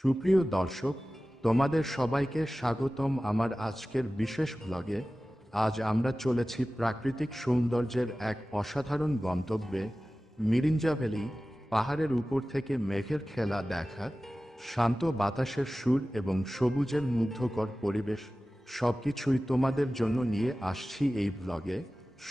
সুপ্রিয় দর্শক, তোমাদের সবাইকে স্বাগতম আমার আজকের বিশেষ ব্লগে আজ আমরা চলেছি প্রাকৃতিক সৌন্দর্যের এক অসাধারণ গন্তব্যে, মিরিঞ্জা ভ্যালি, পাহাড়ের উপর থেকে মেঘের খেলা দেখা, শান্ত বাতাসের সুর এবং সবুজের মুগ্ধকর পরিবেশ। সবকিছুই তোমাদের জন্য নিয়ে আসছি এই ব্লগে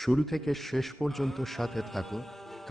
শুরু থেকে শেষ পর্যন্ত সাথে থাকো,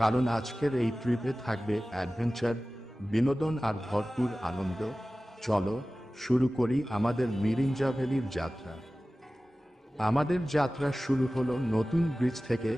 কারণ আজকের এই ট্রিপে থাকবে অ্যাডভেঞ্চার বিনোদন আর ভরপুর আনন্দ, চলো শুরু করি আমাদের মিরিঞ্জা ভ্যালির যাত্রা। আমাদের যাত্রা শুরু হলো নতুন ব্রিজ থেকে,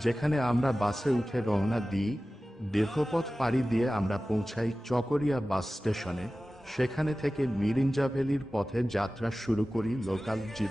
যেখানে আমরা বাসে উঠে রওনা দিই, দীর্ঘপথ পাড়ি দিয়ে আমরা পৌঁছাই চকরিয়া বাস স্টেশনে। সেখানে থেকে মিরিঞ্জা ভ্যালির পথে যাত্রা শুরু করি লোকাল জিপ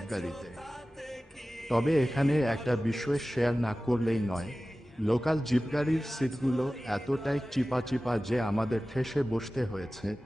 তবে এখানে একটা বিষয় শেয়ার না করলেই নয় লোকাল জিপ গাড়ির সিটগুলো এতটাই চিপা চিপা যে আমাদের ঠেসে বসতে হয়েছে।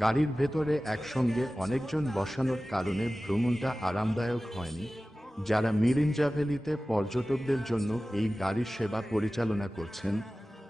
গাড়ির ভেতরে একসঙ্গে অনেকজন বসানোর কারণে ভ্রমণটা আরামদায়ক হয়নি। যারা মিরিঞ্জা ভ্যালিতে পর্যটকদের জন্য এই গাড়ির সেবা পরিচালনা করছেন,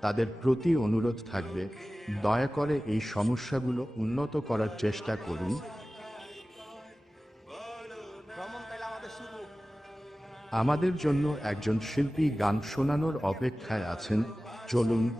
তাদের প্রতি অনুরোধ থাকবে, দয়া করে এই সমস্যাগুলো উন্নত করার চেষ্টা করুন। আমাদের জন্য একজন শিল্পী গান শোনানোর অপেক্ষায় আছেন। চলুন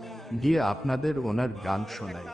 গিয়ে আপনাদের ওনার গান শোনাই।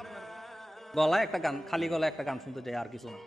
গলায় একটা গান খালি গলায় একটা গান শুনতে চাই আর কিছু না।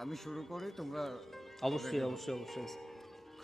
আমি শুরু করি তোমরা অবশ্যই অবশ্যই অবশ্যই।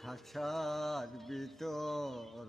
খাঁচার ভিতর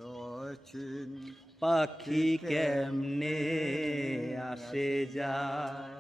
পাখি কেমনে আসে যায়?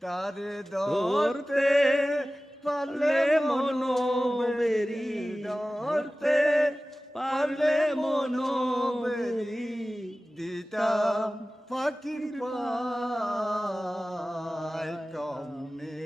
তারে ধরতে পারলে মনোবেরি ধরতে পারলে মনোবেরি দিতাম পাখির পায়, কমনে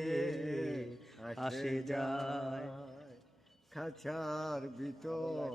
আসে যায়। খাঁচার ভিতর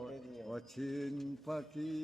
অচিন পাখি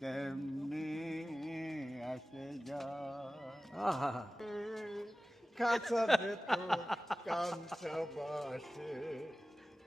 কেমনে আসে যায়? কাঁচা ভেতর কাঁচা বাসে।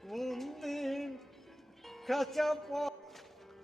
কোন দিন কাঁচা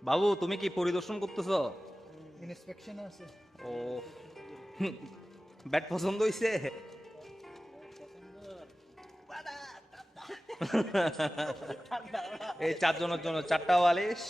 বাবু তুমি কি পরিদর্শন করতেছ? ইন্সপেকশন আছে। ও ব্যাট পছন্দ হইছে? এই চারজনের জন্য চারটা বালিশ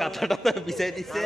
কাঁথাটা তো বিছাই দিছে।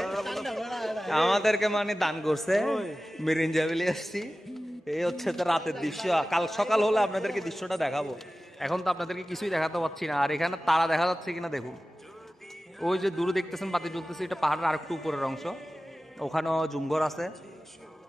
আমাদেরকে মানে দান করছে। মিরিঞ্জা বিলি আসছি। এই হচ্ছে তো রাতের দৃশ্য। কাল সকাল হলে আপনাদেরকে দৃশ্যটা দেখাবো। এখন তো আপনাদেরকে কিছুই দেখাতে পারছি না। আর এখানে তারা দেখা যাচ্ছে কিনা দেখুন। ওই যে দূরে দেখতেছেন বাতি জ্বলতেছে এটা পাহাড়ের আরেকটু উপরের অংশ। ওখানেও জুমঘর আছে।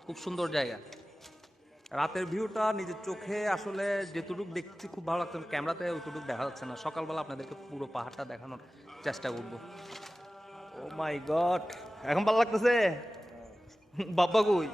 খুব সুন্দর জায়গা। রাতের ভিউটা নিজের চোখে আসলে যেটুকু দেখছি খুব ভালো লাগছে ক্যামেরাতে ওইটুকু দেখা যাচ্ছে না। সকালবেলা আপনাদেরকে পুরো পাহাড়টা দেখানোর চেষ্টা করব। ও মাই গড এখন ভালো লাগতেছে? বাবা কই?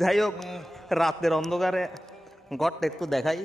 যাই হোক রাতের অন্ধকারে ঘরটা একটু দেখাই।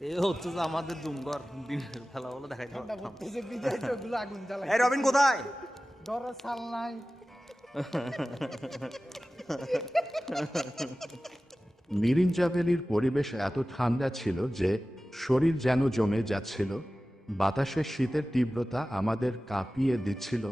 এই হচ্ছে যে আমাদের জুমঘর দিনের বেলা বলে দেখাই আগুন এই রবিন কোথায়? ডরের সাল নাই। মিরিঞ্জা ভ্যালির পরিবেশ এত ঠান্ডা ছিল যে শরীর যেন জমে যাচ্ছিল। বাতাসের শীতের তীব্রতা আমাদের কাঁপিয়ে দিচ্ছিল।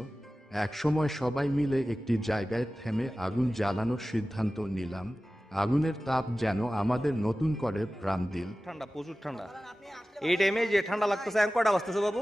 একসময় সবাই মিলে একটি জায়গায় থেমে আগুন জ্বালানোর সিদ্ধান্ত নিলাম। আগুনের তাপ যেন আমাদের নতুন করে প্রাণ দিল। ঠান্ডা, প্রচুর ঠান্ডা। এই টাইমে যে ঠান্ডা লাগতেছে, এখন কয়টা বাজতেছে বাবু?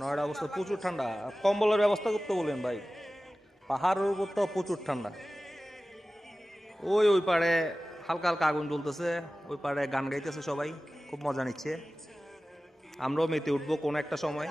নয়টা অবস্থা প্রচুর ঠান্ডা। কম্বলের ব্যবস্থা করতে বলেন ভাই। পাহাড়ের উপর তো প্রচুর ঠান্ডা। ওই ওই পাড়ে হালকা হালকা আগুন জ্বলতেছে, ওই পাড়ে গান গাইতেছে সবাই, খুব মজা নিচ্ছে। আমরাও মেতে উঠবো কোনো একটা সময়।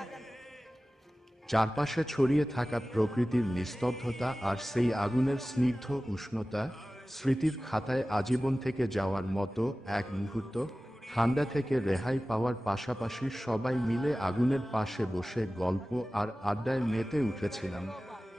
চারপাশে ছড়িয়ে থাকা প্রকৃতির নিস্তব্ধতা আর সেই আগুনের স্নিগ্ধ উষ্ণতা স্মৃতির খাতায় আজীবন থেকে যাওয়ার মতো এক মুহূর্ত ঠান্ডা থেকে রেহাই পাওয়ার পাশাপাশি সবাই মিলে আগুনের পাশে বসে গল্প আর আড্ডায় মেতে উঠেছিলাম।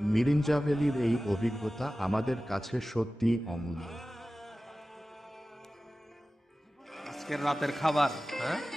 মিরিঞ্জা ভ্যালির এই অভিজ্ঞতা আমাদের কাছে সত্যি অমূল্য। আজকের রাতের খাবার হ্যাঁ?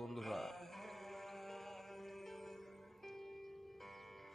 বন্ধুরা।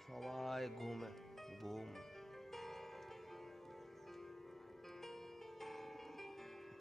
সবাই ঘুমে, ঘুম।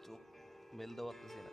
চোখ মেলতে পারতেছি না।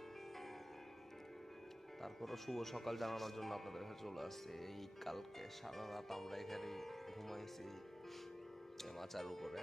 তারপরও শুভ সকাল জানানোর জন্য আপনাদের কাছে চলে আসছে। এই কালকে সারা রাত আমরা এখানে ঘুমাইছি মাচার উপরে।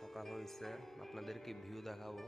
সকাল হয়েছে আপনাদেরকে ভিউ দেখাবো।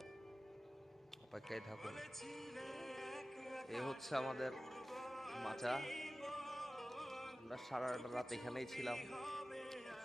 অপেক্ষায় থাকুন। এই হচ্ছে আমাদের মাচা। আমরা সারা রাত এখানেই ছিলাম।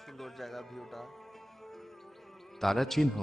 সুন্দর জায়গা ভিউটা। তারা চিহ্ন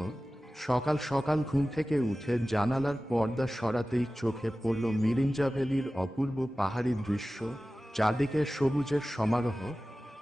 সকাল সকাল ঘুম থেকে উঠে জানালার পর্দা সরাতেই চোখে পড়ল মিরিঞ্জা ভ্যালির অপূর্ব পাহাড়ি দৃশ্য। চারদিকে সবুজের সমারোহ,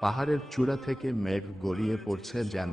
পাহাড়ের চূড়া থেকে মেঘ গড়িয়ে পড়ছে যেন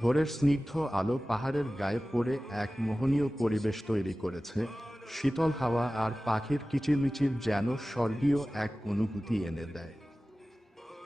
ভোরের স্নিগ্ধ আলো পাহাড়ের গায়ে পড়ে এক মোহনীয় পরিবেশ তৈরি করেছে। শীতল হাওয়া আর পাখির কিচিরমিচির যেন স্বর্গীয় এক অনুভূতি এনে দেয়।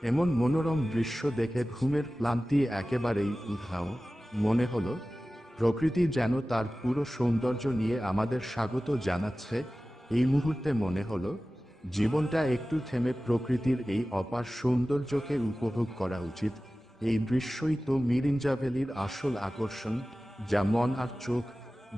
এমন মনোরম দৃশ্য দেখে ঘুমের ক্লান্তি একেবারেই উধাও। মনে হলো, প্রকৃতি যেন তার পুরো সৌন্দর্য নিয়ে আমাদের স্বাগত জানাচ্ছে। এই মুহূর্তে মনে হলো, জীবনটা একটু থেমে প্রকৃতির এই অপার সৌন্দর্যকে উপভোগ করা উচিত। এই দৃশ্যই তো মিরিঞ্জাভেলির আসল আকর্ষণ, যা মন আর চোখ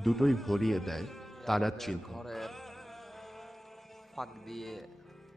দুটোই ভরিয়ে দেয়। তারা চিহ্ন ঘরের ফাঁক দিয়ে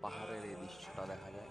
পাহাড়ের এই দৃশ্যটা দেখা যায়।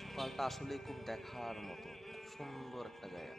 সকালটা আসলে খুব দেখার মতো সুন্দর একটা জায়গা।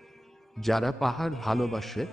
যারা পাহাড় ভালোবাসে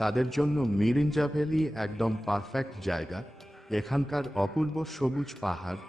তাদের জন্য মিরিঞ্জা ভ্যালি একদম পারফেক্ট জায়গা। এখানকার অপূর্ব সবুজ পাহাড়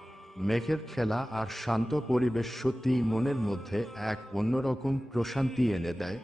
মেঘের খেলা আর শান্ত পরিবেশ সত্যিই মনের মধ্যে এক অন্যরকম প্রশান্তি এনে দেয়।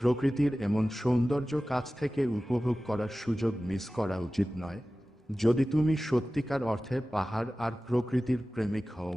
প্রকৃতির এমন সৌন্দর্য কাছ থেকে উপভোগ করার সুযোগ মিস করা উচিত নয়। যদি তুমি সত্যিকার অর্থে পাহাড় আর প্রকৃতির প্রেমিক হও,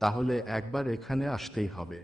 তাহলে একবার এখানে আসতেই হবে।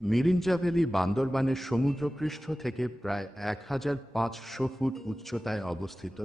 মিরিঞ্জা ভ্যালি বান্দরবানের সমুদ্রপৃষ্ঠ থেকে প্রায় এক হাজার পাঁচশো ফুট উচ্চতায় অবস্থিত।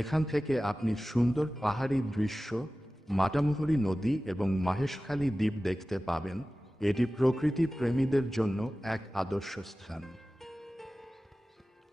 এখান থেকে আপনি সুন্দর পাহাড়ি দৃশ্য মাটামুহুরি নদী এবং মাহেশখালী দ্বীপ দেখতে পাবেন। এটি প্রকৃতি প্রেমীদের জন্য এক আদর্শ স্থান।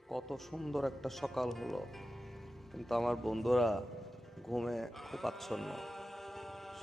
কত সুন্দর একটা সকাল হলো। কিন্তু আমার বন্ধুরা ঘুমে খুব আচ্ছন্ন।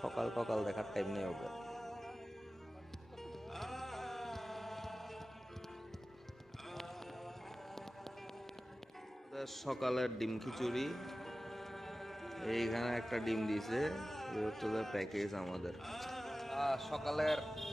সকাল সকাল দেখার টাইম নেই ওদের। ওদের সকালের ডিম খিচুড়ি। এইখানে একটা ডিম দিছে প্যাকেজ আমাদের। সকালের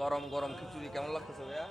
গরম গরম খিচুড়ি কেমন লাগতেছে ভাইয়া?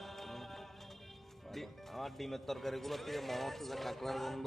আমার ডিমের তরকারিগুলোর থেকে মনে হচ্ছে যে কাঁকড়ার গন্ধ।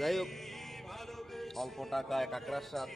যাই হোক অল্প টাকায় কাঁকড়ার স্বাদ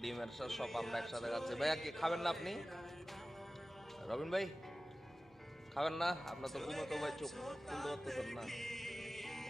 ডিমের স্বাদ সব আমরা একসাথে খাচ্ছি। ভাইয়া কি খাবেন না আপনি? রবিন ভাই খাবেন না? আপনার তো ঘুমে তো ভাই চোখ খুলতে পারতেছেন না।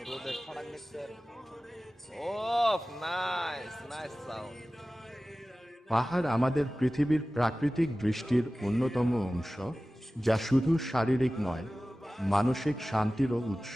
রোদের ফাটাক দেখছেন ও নাইস নাইস সাউন্ড। পাহাড় আমাদের পৃথিবীর প্রাকৃতিক দৃষ্টির অন্যতম অংশ। যা শুধু শারীরিক নয়, মানসিক শান্তিরও উৎস।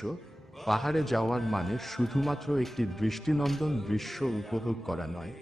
পাহাড়ে যাওয়ার মানে শুধুমাত্র একটি দৃষ্টিনন্দন দৃশ্য উপভোগ করা নয়,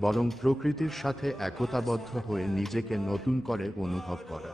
বরং প্রকৃতির সাথে একতাবদ্ধ হয়ে নিজেকে নতুন করে অনুভব করা।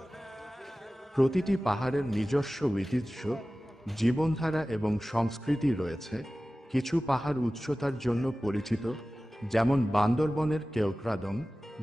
প্রতিটি পাহাড়ের নিজস্ব ঐতিহ্য, জীবনধারা এবং সংস্কৃতি রয়েছে। কিছু পাহাড় উচ্চতার জন্য পরিচিত, যেমন বান্দরবনের কেওক্রাদং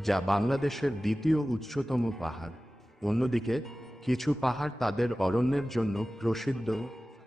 যা বাংলাদেশের দ্বিতীয় উচ্চতম পাহাড়। অন্যদিকে কিছু পাহাড় তাদের অরণ্যের জন্য প্রসিদ্ধ,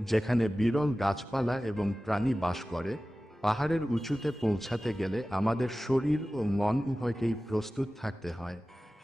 যেখানে বিরল গাছপালা এবং প্রাণী বাস করে। পাহাড়ের উঁচুতে পৌঁছাতে গেলে আমাদের শরীর ও মন উভয়কেই প্রস্তুত থাকতে হয়।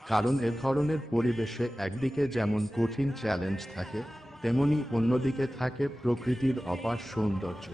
কারণ এ ধরনের পরিবেশে একদিকে যেমন কঠিন চ্যালেঞ্জ থাকে, তেমনি অন্যদিকে থাকে প্রকৃতির অপার সৌন্দর্য।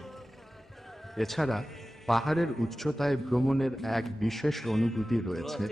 এছাড়া, পাহাড়ের উচ্চতায় ভ্রমণের এক বিশেষ অনুভূতি রয়েছে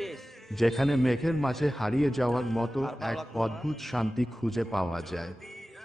যেখানে মেঘের মাঝে হারিয়ে যাওয়ার মতো এক অদ্ভুত শান্তি খুঁজে পাওয়া যায়।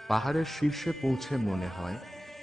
পাহাড়ের শীর্ষে পৌঁছে মনে হয়,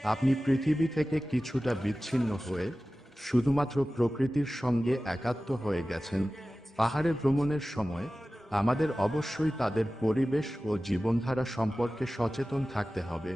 আপনি পৃথিবী থেকে কিছুটা বিচ্ছিন্ন হয়ে শুধুমাত্র প্রকৃতির সঙ্গে একাত্ম হয়ে গেছেন। পাহাড়ে ভ্রমণের সময় আমাদের অবশ্যই তাদের পরিবেশ ও জীবনধারা সম্পর্কে সচেতন থাকতে হবে,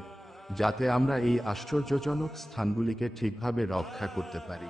যাতে আমরা এই আশ্চর্যজনক স্থানগুলিকে ঠিকভাবে রক্ষা করতে পারি।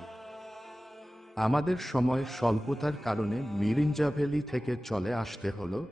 আমাদের সময় স্বল্পতার কারণে মিরিঞ্জা ভ্যালি থেকে চলে আসতে হলো,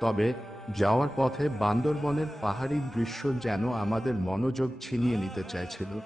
তবে যাওয়ার পথে বান্দরবনের পাহাড়ি দৃশ্য যেন আমাদের মনোযোগ ছিনিয়ে নিতে চাইছিল।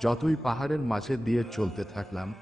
যতই পাহাড়ের মাঝে দিয়ে চলতে থাকলাম,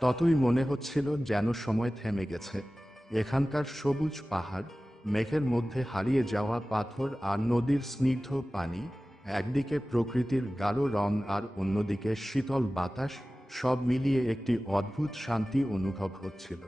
ততই মনে হচ্ছিল যেন সময় থেমে গেছে। এখানকার সবুজ পাহাড়, মেঘের মধ্যে হারিয়ে যাওয়া পাথর আর নদীর স্নিগ্ধ পানি, একদিকে প্রকৃতির গাঢ় রং আর অন্যদিকে শীতল বাতাস সব মিলিয়ে একটি অদ্ভুত শান্তি অনুভব হচ্ছিল।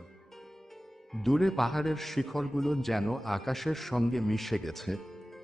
দূরে পাহাড়ের শিখরগুলো যেন আকাশের সঙ্গে মিশে গেছে,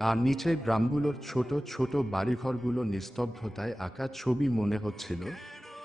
আর নিচে গ্রামগুলোর ছোট ছোট বাড়িঘরগুলো নিস্তব্ধতায় আঁকা ছবি মনে হচ্ছিল।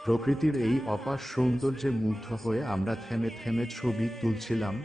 প্রকৃতির এই অপার সৌন্দর্যে মুগ্ধ হয়ে আমরা থেমে থেমে ছবি তুলছিলাম,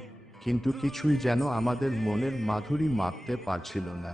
কিন্তু কিছুই যেন আমাদের মনের মাধুরী মাপতে পারছিল না।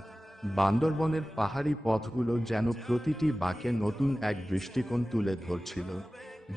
বান্দরবনের পাহাড়ি পথগুলো যেন প্রতিটি বাঁকে নতুন এক দৃষ্টিকোণ তুলে ধরছিল।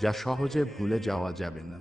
যা সহজে ভুলে যাওয়া যাবে না।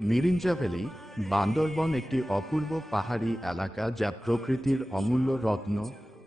মিরিঞ্জা ভ্যালি বান্দরবন একটি অপূর্ব পাহাড়ি এলাকা যা প্রকৃতির অমূল্য রত্ন।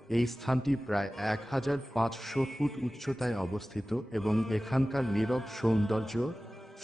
এই স্থানটি প্রায় এক হাজার পাঁচশো ফুট উচ্চতায় অবস্থিত এবং এখানকার নীরব সৌন্দর্য,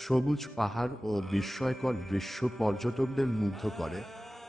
সবুজ পাহাড় ও বিস্ময়কর দৃশ্য পর্যটকদের মুগ্ধ করে।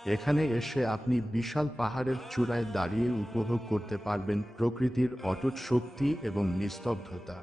এখানে এসে আপনি বিশাল পাহাড়ের চূড়ায় দাঁড়িয়ে উপভোগ করতে পারবেন প্রকৃতির অটুট শক্তি এবং নিস্তব্ধতা।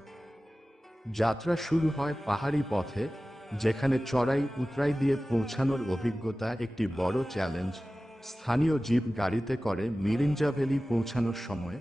যাত্রা শুরু হয় পাহাড়ি পথে, যেখানে চড়াই উতরাই দিয়ে পৌঁছানোর অভিজ্ঞতা একটি বড় চ্যালেঞ্জ স্থানীয় জিপ গাড়িতে করে মিরিঞ্জা ভ্যালি পৌঁছানোর সময়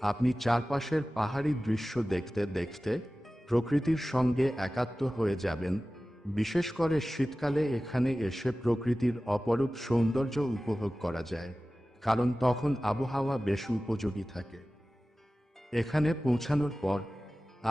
আপনি চারপাশের পাহাড়ি দৃশ্য দেখতে দেখতে প্রকৃতির সঙ্গে একাত্ম হয়ে যাবেন। বিশেষ করে শীতকালে এখানে এসে প্রকৃতির অপরূপ সৌন্দর্য উপভোগ করা যায়, কারণ তখন আবহাওয়া বেশ উপযোগী থাকে। এখানে পৌঁছানোর পর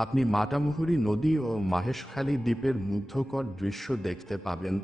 আপনি মাটামুহুরী নদী ও মাহেশখালী দ্বীপের মুগ্ধকর দৃশ্য দেখতে পাবেন,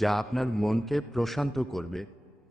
যা আপনার মনকে প্রশান্ত করবে।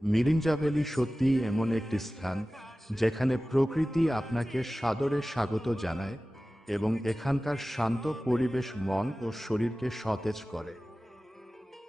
মিরিঞ্জা ভ্যালি সত্যিই এমন একটি স্থান, যেখানে প্রকৃতি আপনাকে সাদরে স্বাগত জানায় এবং এখানকার শান্ত পরিবেশ মন ও শরীরকে সতেজ করে।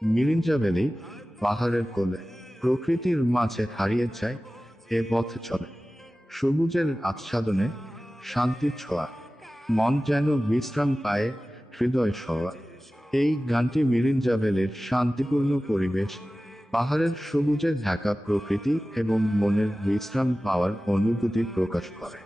মিরিঞ্জা ভ্যালি পাহাড়ের কোলে প্রকৃতির মাঝে হারিয়ে যায়, এ পথ চলে। সবুজের আচ্ছাদনে শান্তির ছোঁয়া। মন যেন বিশ্রাম পায়, হৃদয় সওয়া। এই গানটি মিরিঞ্জা ভ্যালির শান্তিপূর্ণ পরিবেশ, পাহাড়ের সবুজে ঢাকা প্রকৃতি এবং মনের বিশ্রাম পাওয়ার অনুভূতি প্রকাশ করে।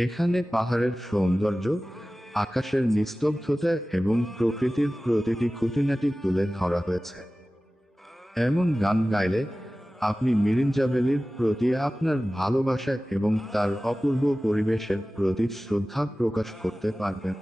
এখানে পাহাড়ের সৌন্দর্য, আকাশের নিস্তব্ধতা এবং প্রকৃতির প্রতিটি খুঁটিনাটি তুলে ধরা হয়েছে। এমন গান গাইলে আপনি মিরিঞ্জা প্রতি আপনার ভালোবাসা এবং তার অপূর্ব পরিবেশের প্রতি শ্রদ্ধা প্রকাশ করতে পারবেন।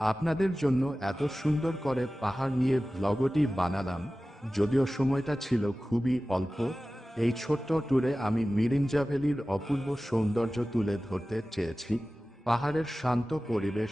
আপনাদের জন্য এত সুন্দর করে পাহাড় নিয়ে ব্লগটি বানালাম, যদিও সময়টা ছিল খুবই অল্প, এই ছোট্ট ট্যুরে আমি মিরিঞ্জা ভ্যালির অপূর্ব সৌন্দর্য তুলে ধরতে চেয়েছি। পাহাড়ের শান্ত পরিবেশ,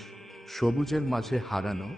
সবুজের মাঝে হারানো,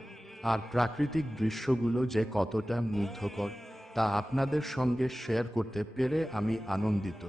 আর প্রাকৃতিক দৃশ্যগুলো যে কতটা মুগ্ধকর। তা আপনাদের সঙ্গে শেয়ার করতে পেরে আমি আনন্দিত।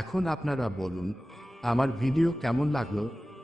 এখন আপনারা বলুন, আমার ভিডিও কেমন লাগল?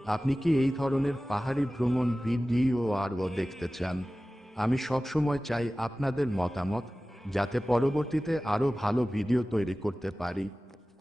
আপনি কি এই ধরনের পাহাড়ি ভ্রমণ ভিডিও আরও দেখতে চান? আমি সবসময় চাই আপনাদের মতামত, যাতে পরবর্তীতে আরও ভালো ভিডিও তৈরি করতে পারি।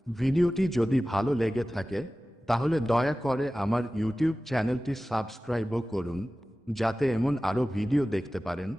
ভিডিওটি যদি ভালো লেগে থাকে, তাহলে দয়া করে আমার ইউটিউব চ্যানেলটি সাবস্ক্রাইবও করুন, যাতে এমন আরও ভিডিও দেখতে পারেন।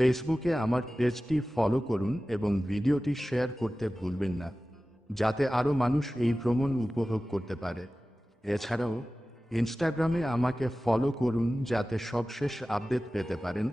ফেসবুকে আমার পেজটি ফলো করুন এবং ভিডিওটি শেয়ার করতে ভুলবেন না, যাতে আরও মানুষ এই ভ্রমণ উপভোগ করতে পারে। এছাড়াও, ইনস্টাগ্রামে আমাকে ফলো করুন যাতে সবশেষ আপডেট পেতে পারেন।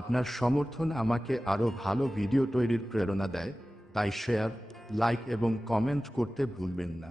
আপনার সমর্থন আমাকে আরও ভালো ভিডিও তৈরির প্রেরণা দেয়, তাই শেয়ার, লাইক এবং কমেন্ট করতে ভুলবেন না।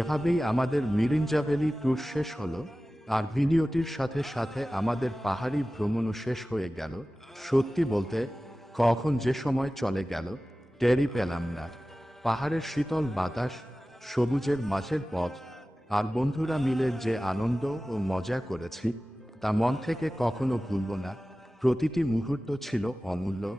এভাবেই আমাদের মিরিঞ্জা ভ্যালি ট্যুর শেষ হলো। আর ভিডিওটির সাথে সাথে আমাদের পাহাড়ি ভ্রমণও শেষ হয়ে গেল। সত্যি বলতে, কখন যে সময় চলে গেল টেরি পেলাম না। পাহাড়ের শীতল বাতাস, সবুজের মাঝের পথ, আর বন্ধুরা মিলে যে আনন্দ ও মজা করেছি, তা মন থেকে কখনো ভুলব না। প্রতিটি মুহূর্ত ছিল অমূল্য।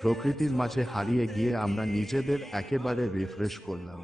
প্রকৃতির মাঝে হারিয়ে গিয়ে আমরা নিজেদের একেবারে রিফ্রেশ করলাম।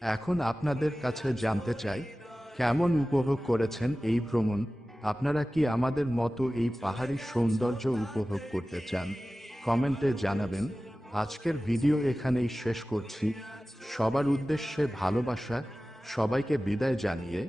এখন আপনাদের কাছে জানতে চাই কেমন উপভোগ করেছেন এই ভ্রমণ? আপনারা কি আমাদের মতো এই পাহাড়ি সৌন্দর্য উপভোগ করতে চান? কমেন্টে জানাবেন। আজকের ভিডিও এখানেই শেষ করছি। সবার উদ্দেশ্যে ভালোবাসা, সবাইকে বিদায় জানিয়ে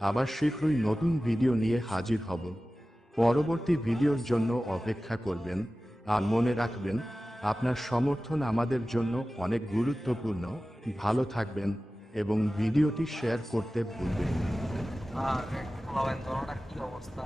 আবার শীঘ্রই নতুন ভিডিও নিয়ে হাজির হব। পরবর্তী ভিডিওর জন্য অপেক্ষা করবেন। আর মনে রাখবেন, আপনার সমর্থন আমাদের জন্য অনেক গুরুত্বপূর্ণ। ভালো থাকবেন এবং ভিডিওটি শেয়ার করতে ভুলবেন না। আর পোলাওয়ের তলাটা কি অবস্থা